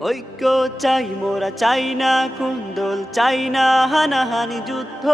ঐক্য চাই, মোরা চাই না কুন্দল, চাই না হানাহানি যুদ্ধ।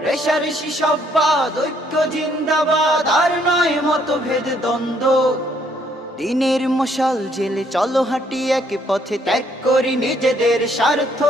রেশারেশি সব্বাদ ঐক্য জিন্দাবাদ, আর নয় মতভেদ দ্বন্দ্ব। দিনের মশাল জেলে চলো হাঁটি এক পথে ত্যাগ করি নিজেদের স্বার্থ।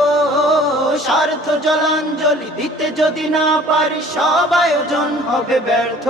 স্বার্থ জলাঞ্জলি দিতে যদি না পারি সব আয়োজন হবে ব্যর্থ।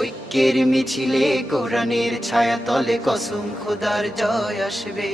ঐক্যের মিছিলে কোরআনের ছায়া তলে কসম খোদার জয় আসবে।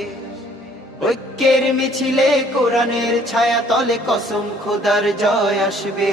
ঐক্যের মিছিলে কোরআনের ছায়া তলে কসম খোদার জয় আসবে।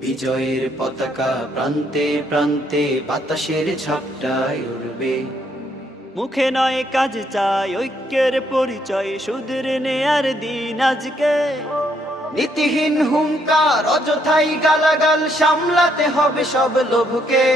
বিজয়ের পতাকা প্রান্তে প্রান্তে বাতাসের ঝাপটায় উড়বে। মুখে নয় কাজ চাই, ঐক্যের পরিচয়, সুদের নেয়ার দিন আজকে। নীতিহীন হুঙ্কার অযথাই গালাগাল সামলাতে হবে সব লোভকে।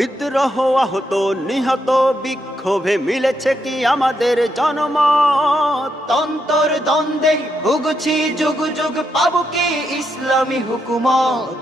বিদ্রোহ আহত, নিহত, বিক্ষোভে মিলেছে কি আমাদের জনমত? তন্তর দ্বন্দ্বে ভুগছি, যুগ যুগ পাবো কি ইসলামী হুকুমত?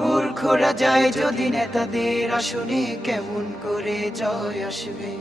মূর্খরা যায় যদি নেতাদের আসনে কেমন করে জয় আসবে?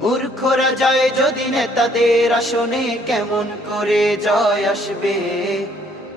মূর্খরা যায় যদি নেতাদের আসনে কেমন করে জয় আসবে?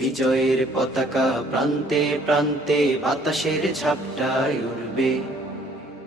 বিজয়ের পতাকা প্রান্তে প্রান্তে বাতাসের ঝাপটায় উড়বে।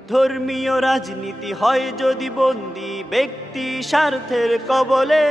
ধর্মীয় রাজনীতি হয় যদি বন্দি ব্যক্তি স্বার্থের কবলে।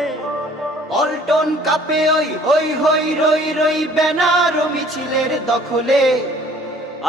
পল্টন কাপে ওই হই হই রই রই ব্যানার মিছিলের দখলে।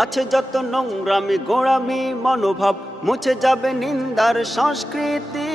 আছে যত নোংরামি গোড়ামি মনোভাব, মুছে যাবে নিন্দার সংস্কৃতি।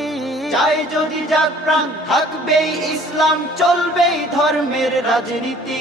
চাই যদি যাক প্রাণ, থাকবেই ইসলাম, চলবেই ধর্মের রাজনীতি।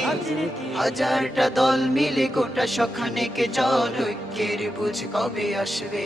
হাজারটা দল মিলে গোটা সখানেকে জন ঐক্যের বুঝ কবে আসবে?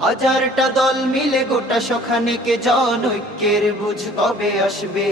হাজারটা দল মিলে গোটা সখানেকে জন ঐক্যের বুঝ কবে আসবে?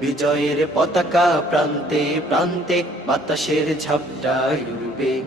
বিজয়ের পতাকা প্রান্তে প্রান্তে বাতাসের ঝাপটা উড়বে।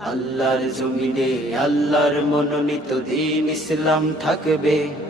আল্লাহর জমিনে, আল্লাহর মনোনীত দিন ইসলাম থাকবে।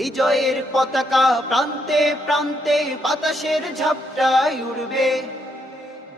বিজয়ের পতাকা প্রান্তে প্রান্তে বাতাসের ঝাপটায় উড়বে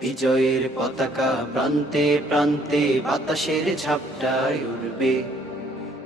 বিজয়ের পতাকা প্রান্তে প্রান্তে বাতাসের ঝাপটায় উড়বে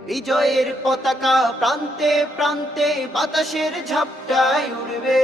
বিজয়ের পতাকা প্রান্তে প্রান্তে বাতাসের ঝাপটায় উড়বে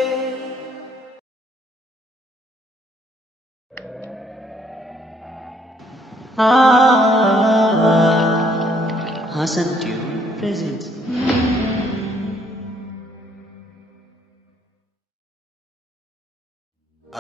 হাসান টিউন প্রেজেন্টস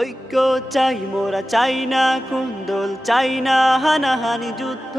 ঐক্য চাই, মোরা চাই না কুন্দল, চাই না হানাহানি যুদ্ধ।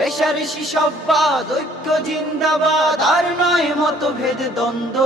রেশারেশি সব্বাদ, ঐক্য জিন্দাবাদ, আর নয় মতভেদ দ্বন্দ্ব।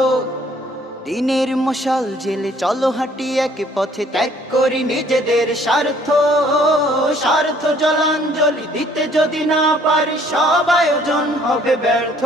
দিনের মশাল জেলে চলো হাঁটি এক পথে ত্যাগ করি নিজেদের স্বার্থ। স্বার্থ জলাঞ্জলি দিতে যদি না পারি সব আয়োজন হবে ব্যর্থ।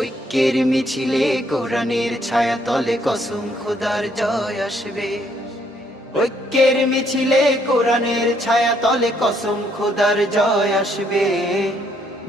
ঐক্যের মিছিলে কোরআনের ছায়া তলে কসম খোদার জয় আসবে। ঐক্যের মিছিলে কোরআনের ছায়া তলে কসম খোদার জয় আসবে।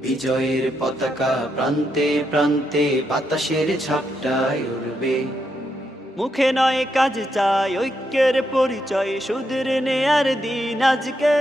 বিজয়ের পতাকা প্রান্তে প্রান্তে বাতাসের ঝাপটায় উড়বে। মুখে নয় কাজ চাই, ঐক্যের পরিচয়, সুদের নেয়ার দিন আজকে।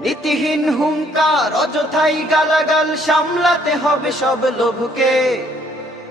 নীতিহীন হুঙ্কার অযথাই গালাগাল সামলাতে হবে সব লোভকে।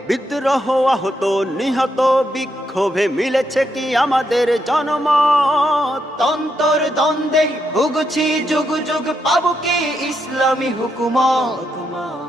বিদ্রোহ আহত, নিহত, বিক্ষোভে মিলেছে কি আমাদের জনমত? তন্তর দ্বন্দ্বে ভুগছি, যুগ যুগ পাবো কি ইসলামী হুকুমত?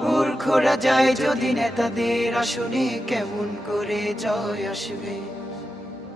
মূর্খরা যায় যদি নেতাদের আসনে কেমন করে জয় আসবে?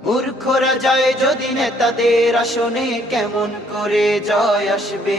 মূর্খরা যায় যদি নেতাদের আসনে কেমন করে জয় আসবে?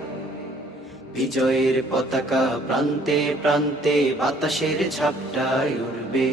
বিজয়ের পতাকা প্রান্তে প্রান্তে বাতাসের ঝাপটায় উড়বে।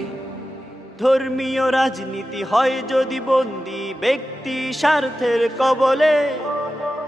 ধর্মীয় রাজনীতি হয় যদি বন্দি ব্যক্তি স্বার্থের কবলে।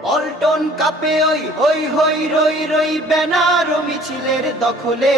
পল্টন কাপে ওই হই হই রই রই ব্যানার মিছিলের দখলে।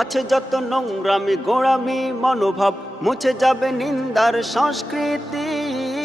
আছে যত নোংরামি গোড়ামি মনোভাব মুছে যাবে নিন্দার সংস্কৃতি।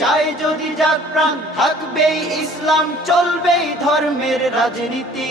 চাই যদি যাক প্রাণ থাকবেই ইসলাম চলবেই ধর্মের রাজনীতি।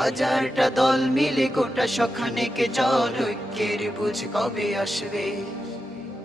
হাজারটা দল মিলে গোটা সখানেকে জল ঐক্যের বুঝ কবে আসবে?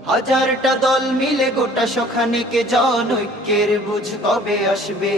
হাজারটা দল মিলে গোটা সখানেকে জন ঐক্যের বুঝ কবে আসবে?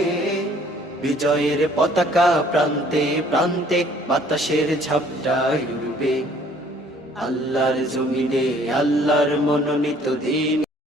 বিজয়ের পতাকা প্রান্তে প্রান্তে বাতাসের ঝাপটায় আল্লাহর জমিনে আল্লাহর মনোনীত দিন।